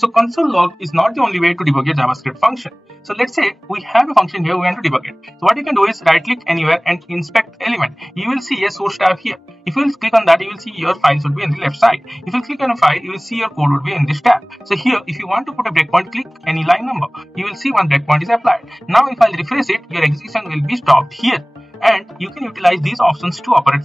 So console log is not the only way to debug your JavaScript function. So let's say we have a function here, we want to debug it. So what you can do is right click anywhere and inspect element. You will see a source tab here. If you click on that, you will see your files would be in the left side. If you click on a file, you will see your code would be in this tab. So here, if you want to put a breakpoint, click any line number. You will see one breakpoint is applied. Now if I refresh it, your execution will be stopped here and you can utilize these options to operate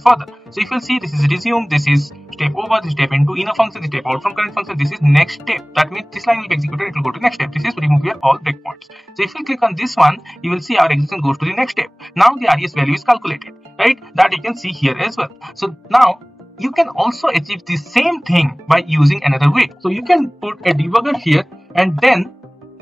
further. So if you see this is resume, this is step over, this step into inner function, this step out from current function, this is next step. That means this line will be executed, it will go to next step. This is remove your all breakpoints. So if you click on this one, you will see our execution goes to the next step. Now the RES value is calculated, right? That you can see here as well. So now you can also achieve the same thing by using another way. So you can put a debugger here and then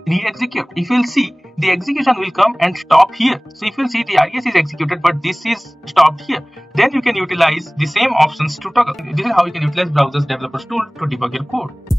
re-execute. If you'll see, the execution will come and stop here. So if you'll see the RES is executed, but this is stopped here, then you can utilize the same options to toggle. This is how you can utilize browser's developers tool to debug your code.